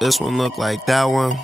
This one look like that one.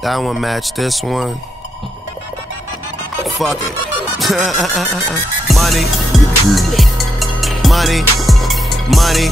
That one match this one. Fuck it. money. Money. Money.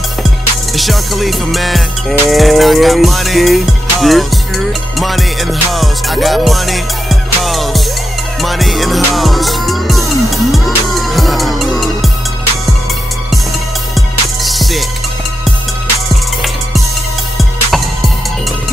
It's Young Khalifa, man. And I got money, hoes. Money and hoes. I got money, hoes.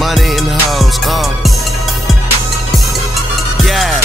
Money and hoes, uh. Yeah.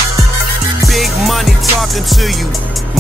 Big money talking to you.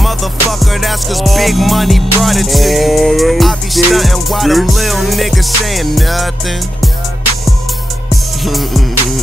Motherfucker, that's cause big money brought it to you. I be stunting while them little niggas saying nothing.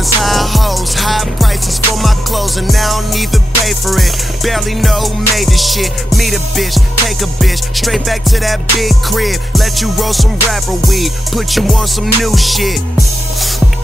High high hoes, high prices for my clothes, and I don't even pay for it. Barely know who made this shit. Meet a bitch, take a bitch, straight back to that big crib. Let you roll some rapper weed, put you on some new shit.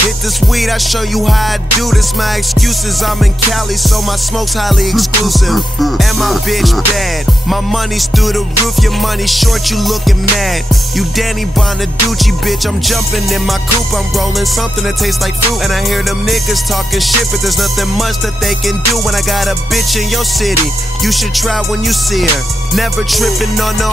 Hit this weed, I show you how I do this. My excuses, I'm in Cali, so my smoke's highly exclusive. And my bitch bad. My money's through the roof, your money short, you looking mad. You Danny Bonaduce, bitch, I'm jumping in my coupe. I'm rolling something that tastes like fruit. And I hear them niggas talking shit, but there's nothing much that they can do when I got a bitch in your city. You should try when you see her. Never tripping on no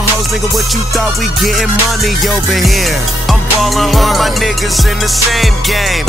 hoes, nigga. What you thought we getting money over here? I'm ballin' hard, my niggas in the same game.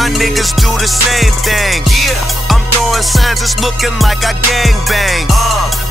I do it big, my niggas do the same thing. Yeah, I'm throwing signs, it's looking like I gang bang.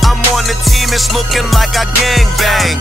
I'm on the team, it's looking like I gang bang.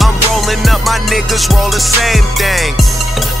I'm rolling up, my niggas roll the same thing.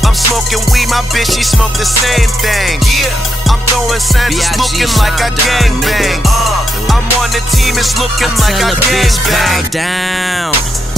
I'm smoking weed, my bitch, she smoke the same thing. Yeah, I'm throwing signs, it's looking like I gang down, bang. Uh, I'm on the team, it's looking like I a gang bitch bow bang. down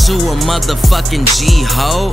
to a motherfucking G ho.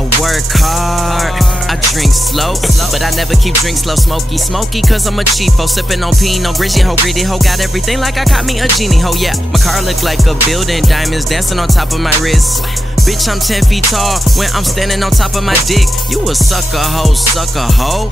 I work hard, I drink slow, but I never keep drink slow, smoky, smoky, cause I'm a cheapo. Sipping on Pinot, Grigio, ho, greedy ho, got everything like I caught me a genie ho. Yeah, my car look like a building, diamonds dancing on top of my wrist. Bitch, I'm 10 feet tall when I'm standing on top of my dick. You a sucker hoe, sucker hoe.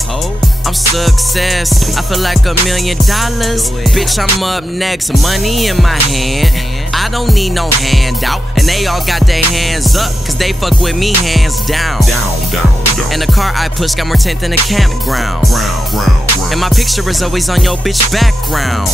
I'm success. I feel like a million dollars. Bitch, I'm up next. Money in my hand. I don't need no handout. And they all got their hands up, cause they fuck with me hands down. Down, down, down. And the car I push got more tent than a campground. round, round, round. And my picture is always on your bitch background.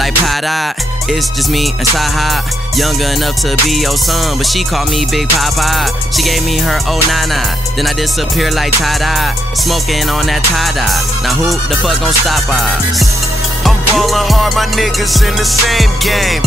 Like Pada, it's just me and Saha. Young enough to be your son, but she called me Big Papa. She gave me her oh nana, then I disappear like Tada. Smoking on that Tada. Now who the fuck gon' stop us? I'm ballin' hard, my niggas in the same game.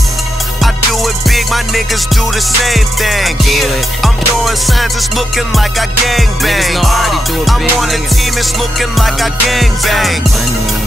Do it big, my niggas do the same thing. Yeah. I'm throwing signs, it's looking like I gang bang. know I do it I'm big, on the team, it's looking like I gang bang.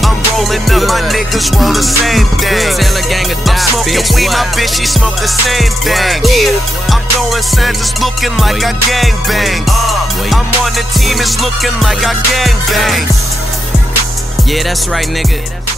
I'm rolling up, my niggas roll the same thing. Taylor Gang of I'm smoking weed, my bitch, she smoke the same thing. Yeah, I'm throwing signs, it's looking like I gang bang. I'm on the team, it's looking like I gang bang. Yeah, that's right, nigga.